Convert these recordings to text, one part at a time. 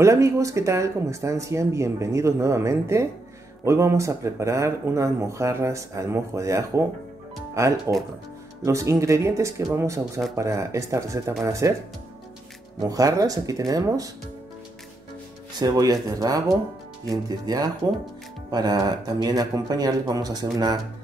Hola amigos, ¿qué tal? ¿Cómo están? Bienvenidos nuevamente. Hoy vamos a preparar unas mojarras al mojo de ajo al horno. Los ingredientes que vamos a usar para esta receta van a ser mojarras, aquí tenemos, cebollas de rabo, dientes de ajo. Para también acompañarles vamos a hacer una,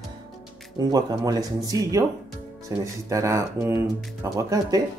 un guacamole sencillo. Se necesitará un aguacate.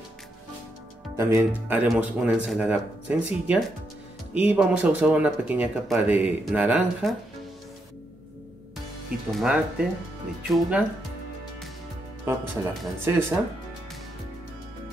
También haremos una ensalada sencilla. Y vamos a usar una pequeña capa de naranja, y tomate, lechuga, papas a la francesa,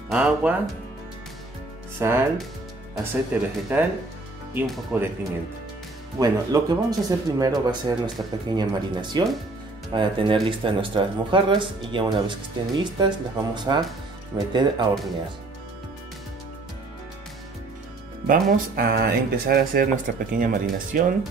agua, sal, aceite vegetal y un poco de pimienta. Bueno, lo que vamos a hacer primero va a ser nuestra pequeña marinación para tener listas nuestras mojarras y ya una vez que estén listas las vamos a meter a hornear. Vamos a empezar a hacer nuestra pequeña marinación.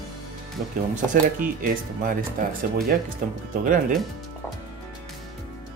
Lo que vamos a hacer aquí es tomar esta cebolla que está un poquito grande.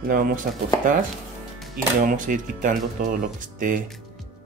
La vamos a cortar y le vamos a ir quitando todo lo que esté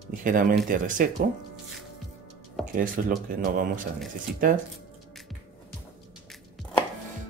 ligeramente reseco que eso es lo que no vamos a necesitar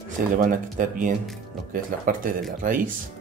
se le van a quitar bien lo que es la parte de la raíz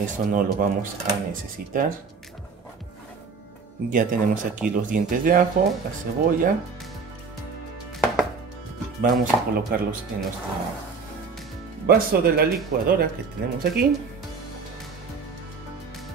eso no lo vamos a necesitar ya tenemos aquí los dientes de ajo la cebolla. Vamos a colocarlos en nuestro vaso de la licuadora que tenemos aquí.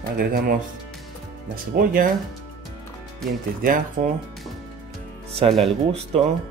Agregamos la cebolla dientes de ajo, sal al gusto,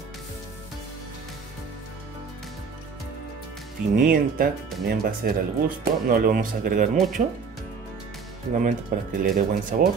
pimienta, que también va a ser al gusto, no le vamos a agregar mucho, solamente para que le dé buen sabor,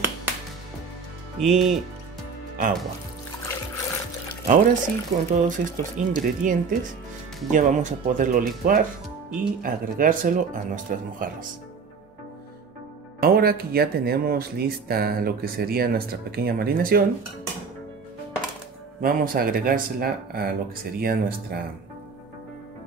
y agua. Ahora sí, con todos estos ingredientes, ya vamos a poderlo licuar y agregárselo a nuestras mojarras. Ahora que ya tenemos lista lo que sería nuestra pequeña marinación, vamos a agregársela a lo que sería nuestra,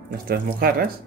nuestras mojarras.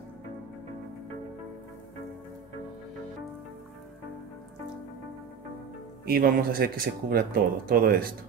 Y vamos a hacer que se cubra todo, todo esto.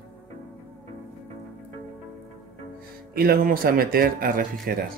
Y las vamos a meter a refrigerar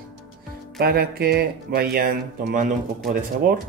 para que vayan tomando un poco de sabor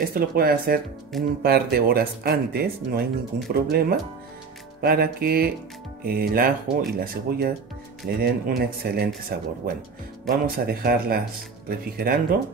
esto lo pueden hacer un par de horas antes, no hay ningún problema, para que el ajo y la cebolla le den un excelente sabor. Bueno, vamos a dejarlas refrigerando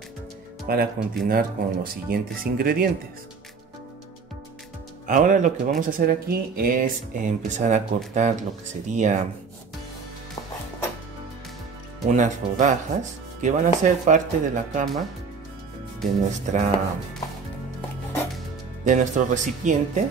para continuar con los siguientes ingredientes. Ahora lo que vamos a hacer aquí es empezar a cortar lo que sería unas rodajas que van a ser parte de la cama de nuestra de nuestro recipiente,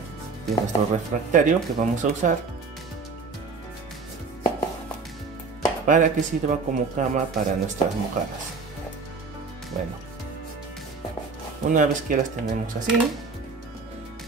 de nuestro refractario que vamos a usar para que sirva como cama para nuestras mojaras. Bueno, una vez que las tenemos así,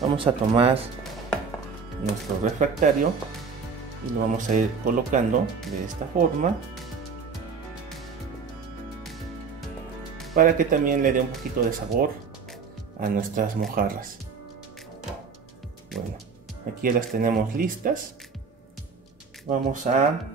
vamos a tomar nuestro refractario y lo vamos a ir colocando de esta forma para que también le dé un poquito de sabor a nuestras mojarras. Bueno, aquí las tenemos listas. Vamos a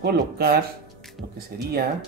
colocar lo que sería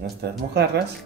nuestras mojarras.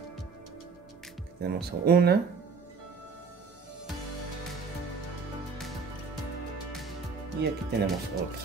Tenemos una. Y aquí tenemos otra.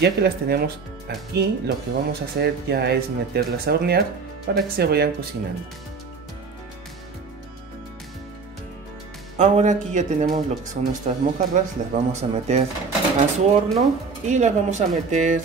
Ya que las tenemos aquí, lo que vamos a hacer ya es meterlas a hornear para que se vayan cocinando. Ahora aquí ya tenemos lo que son nuestras mojarras, las vamos a meter a su horno y las vamos a meter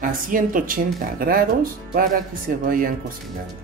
a 180 grados para que se vayan cocinando.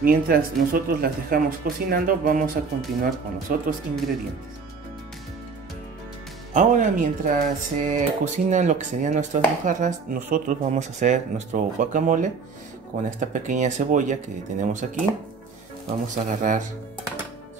Mientras nosotros las dejamos cocinando vamos a continuar con los otros ingredientes. Ahora mientras se cocinan lo que serían nuestras mojarras, nosotros vamos a hacer nuestro guacamole con esta pequeña cebolla que tenemos aquí. Vamos a agarrar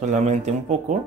solamente un poco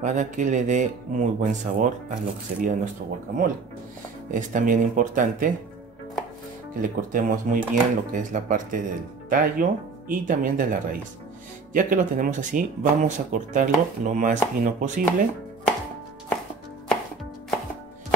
para que le dé muy buen sabor a lo que sería nuestro guacamole. Es también importante que le cortemos muy bien lo que es la parte del tallo y también de la raíz. Ya que lo tenemos así, vamos a cortarlo lo más fino posible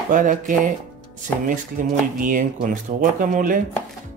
para que se mezcle muy bien con nuestro guacamole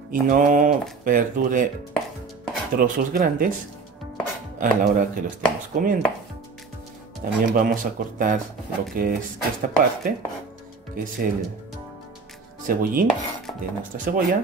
y no perdure trozos grandes a la hora que lo estemos comiendo. También vamos a cortar lo que es esta parte, que es el cebollín de nuestra cebolla.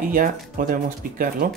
Y ya podemos picarlo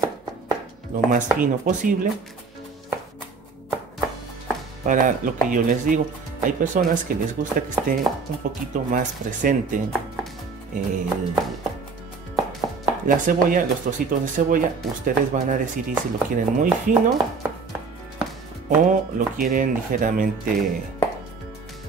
lo más fino posible. Para lo que yo les digo, hay personas que les gusta que esté un poquito más presente la cebolla, los trocitos de cebolla. Ustedes van a decidir si lo quieren muy fino o lo quieren ligeramente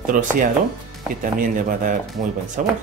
troceado que también le va a dar muy buen sabor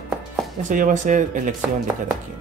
eso ya va a ser elección de cada quien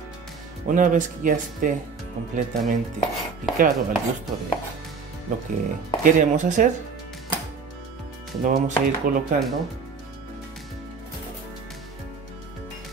una vez que ya esté completamente picado al gusto de lo que queremos hacer lo vamos a ir colocando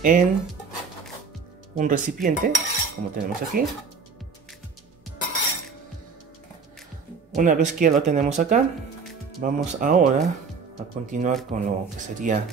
en un recipiente como tenemos aquí Una vez que ya lo tenemos acá, vamos ahora a continuar con lo que sería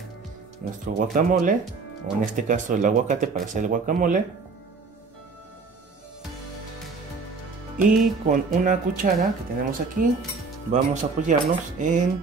nuestro guacamole, o en este caso el aguacate para hacer el guacamole. Y con una cuchara que tenemos aquí, vamos a apoyarnos en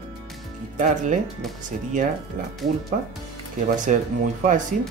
quitarle lo que sería la pulpa, que va a ser muy fácil.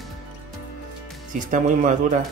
Si está muy madura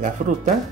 la fruta,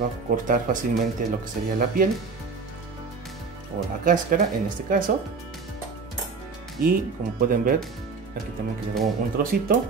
va a cortar fácilmente lo que sería la piel o la cáscara en este caso. Y como pueden ver aquí también quedó un trocito.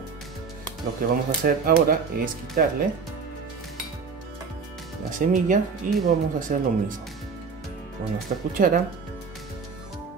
Lo que vamos a hacer ahora es quitarle la semilla y vamos a hacer lo mismo con nuestra cuchara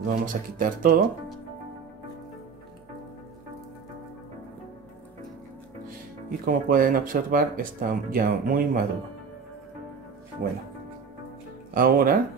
vamos a quitar todo y como pueden observar está ya muy maduro bueno, ahora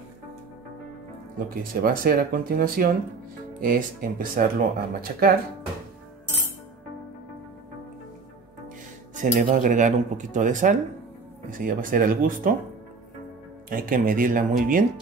lo que se va a hacer a continuación es empezarlo a machacar. Se le va a agregar un poquito de sal, ese ya va a ser al gusto. Hay que medirla muy bien.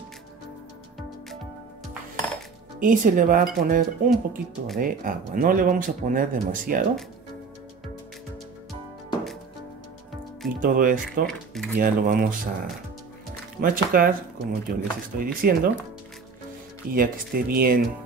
Y se le va a poner un poquito de agua, no le vamos a poner demasiado. Y todo esto ya lo vamos a machacar como yo les estoy diciendo. Y ya que esté bien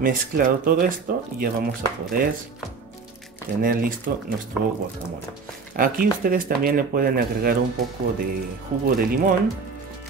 mezclado todo esto ya vamos a poder tener listo nuestro guacamole. Aquí ustedes también le pueden agregar un poco de jugo de limón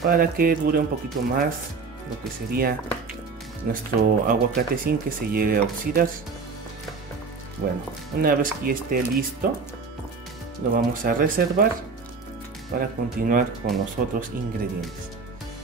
para que dure un poquito más lo que sería nuestro aguacate sin que se llegue a oxidar. Bueno una vez que esté listo lo vamos a reservar para continuar con los otros ingredientes.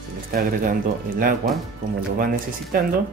Se le está agregando el agua como lo va necesitando.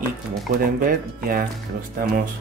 Y como pueden ver ya lo estamos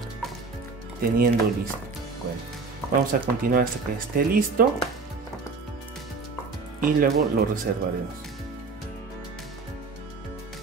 teniendo listo. Bueno, vamos a continuar hasta que esté listo. Y luego lo reservaremos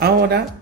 ahora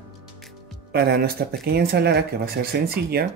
para nuestra pequeña ensalada que va a ser sencilla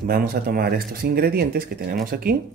Vamos a tomar estos ingredientes que tenemos aquí.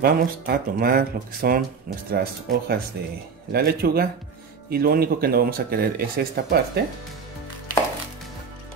Vamos a tomar lo que son nuestras hojas de la lechuga y lo único que no vamos a querer es esta parte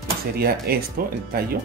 que sería esto, el tallo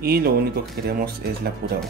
y lo único que queremos es la pura hoja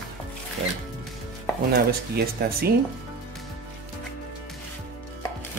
una vez que ya está así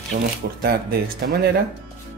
podemos cortar de esta manera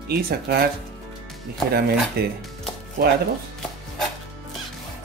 y sacar ligeramente cuadros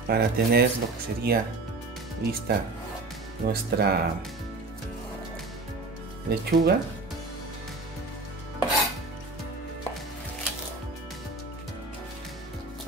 para tener lo que sería lista nuestra lechuga.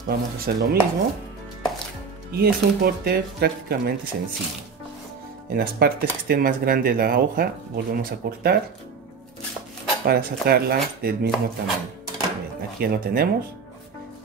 Vamos a hacer lo mismo y es un corte prácticamente sencillo. En las partes que estén más grande la hoja volvemos a cortar para sacarla del mismo tamaño. Aquí ya lo tenemos.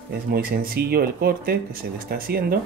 Es muy sencillo el corte que se le está haciendo.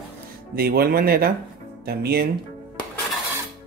De igual manera también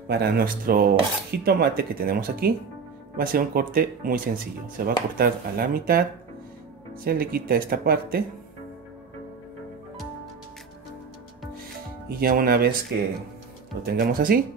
para nuestro jitomate que tenemos aquí va a ser un corte muy sencillo. Se va a cortar a la mitad se le quita esta parte. Y ya una vez que lo tengamos así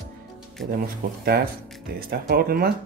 podemos cortar de esta forma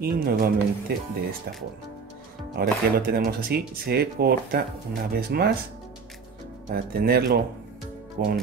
y nuevamente de esta forma. Ahora que lo tenemos así se corta una vez más para tenerlo con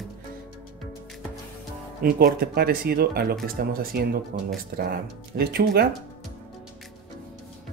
un corte parecido a lo que estamos haciendo con nuestra lechuga.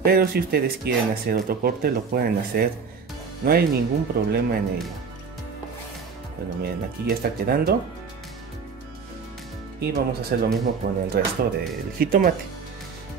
Pero si ustedes quieren hacer otro corte lo pueden hacer. No hay ningún problema en ello. Bueno miren aquí ya está quedando. Y vamos a hacer lo mismo con el resto del jitomate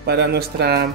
para nuestra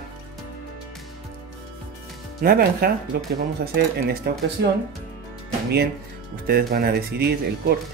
naranja lo que vamos a hacer en esta ocasión también ustedes van a decidir el corte.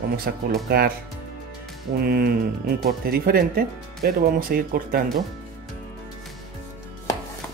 Vamos a colocar un, corte diferente pero vamos a ir cortando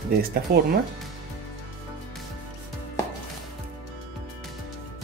de esta forma.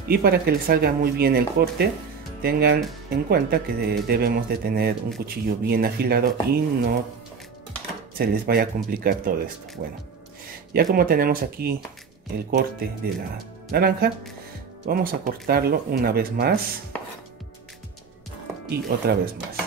Y para que les salga muy bien el corte tengan en cuenta que debemos de tener un cuchillo bien afilado y no se les vaya a complicar todo esto. Bueno ya como tenemos aquí el corte de la naranja vamos a cortarlo una vez más y otra vez más.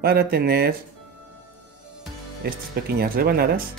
Para tener estas pequeñas rebanadas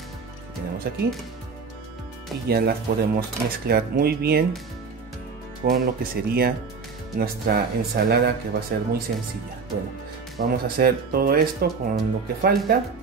que tenemos aquí y ya las podemos mezclar muy bien con lo que sería nuestra ensalada que va a ser muy sencilla. Bueno vamos a hacer todo esto con lo que falta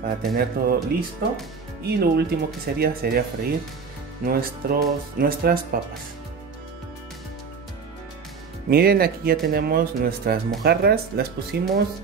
para tener todo listo. Y lo último que sería sería freír nuestros, nuestras papas. Miren aquí ya tenemos nuestras mojarras. Las pusimos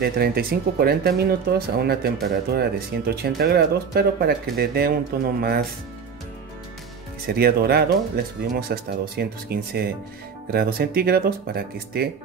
de 35-40 minutos a una temperatura de 180 grados pero para que le dé un tono más que sería dorado le subimos hasta 215 grados centígrados para que esté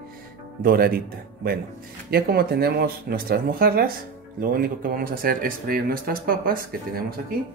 doradita. Bueno ya como tenemos nuestras mojarras lo único que vamos a hacer es freír nuestras papas que tenemos aquí.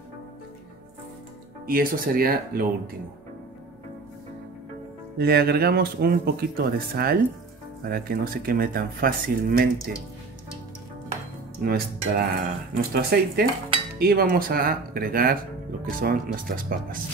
Y eso sería lo último. Le agregamos un poquito de sal para que no se queme tan fácilmente nuestra, nuestro aceite. Y vamos a agregar lo que son nuestras papas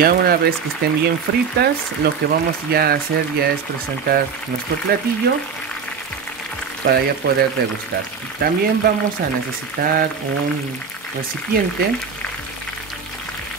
Ya una vez que estén bien fritas, lo que vamos ya a hacer ya es presentar nuestro platillo para ya poder degustar. También vamos a necesitar un recipiente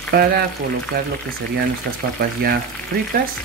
para colocar lo que serían nuestras papas ya fritas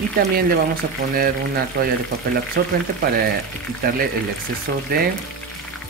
y también le vamos a poner una toalla de papel absorbente para quitarle el exceso de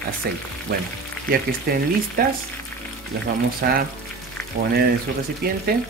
aceite. Bueno, ya que estén listas, las vamos a poner en su recipiente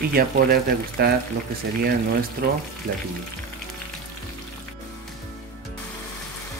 y ya poder degustar lo que sería nuestro platillo.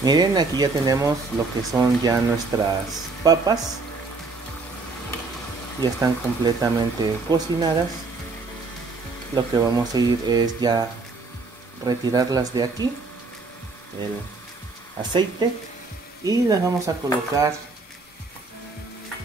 Miren, aquí ya tenemos lo que son ya nuestras papas. Ya están completamente cocinadas. Lo que vamos a ir es ya retirarlas de aquí, el aceite, y las vamos a colocar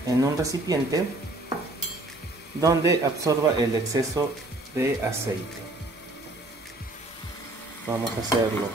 en un recipiente donde absorba el exceso de aceite. Vamos a hacerlo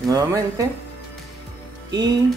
nuevamente y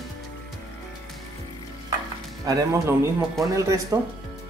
haremos lo mismo con el resto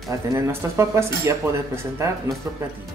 a tener nuestras papas y ya poder presentar nuestro platillo.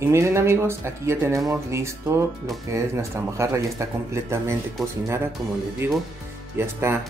Y miren amigos, aquí ya tenemos listo lo que es nuestra mojarra, ya está completamente cocinada, como les digo, ya está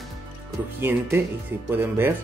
crujiente y si pueden ver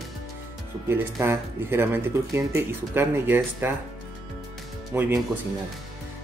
su piel está ligeramente crujiente y su carne ya está muy bien cocinada.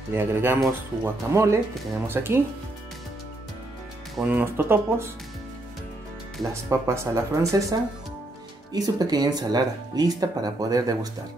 Le agregamos su guacamole que tenemos aquí con unos totopos, las papas a la francesa y su pequeña ensalada lista para poder degustar.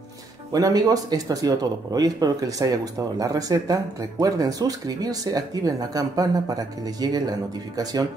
Bueno amigos, esto ha sido todo por hoy. Espero que les haya gustado la receta. Recuerden suscribirse, activen la campana para que les llegue la notificación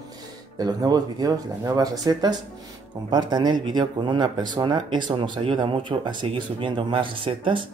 de los nuevos videos, las nuevas recetas. Compartan el video con una persona, eso nos ayuda mucho a seguir subiendo más recetas.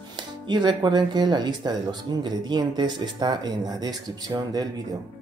Y recuerden que la lista de los ingredientes está en la descripción del video.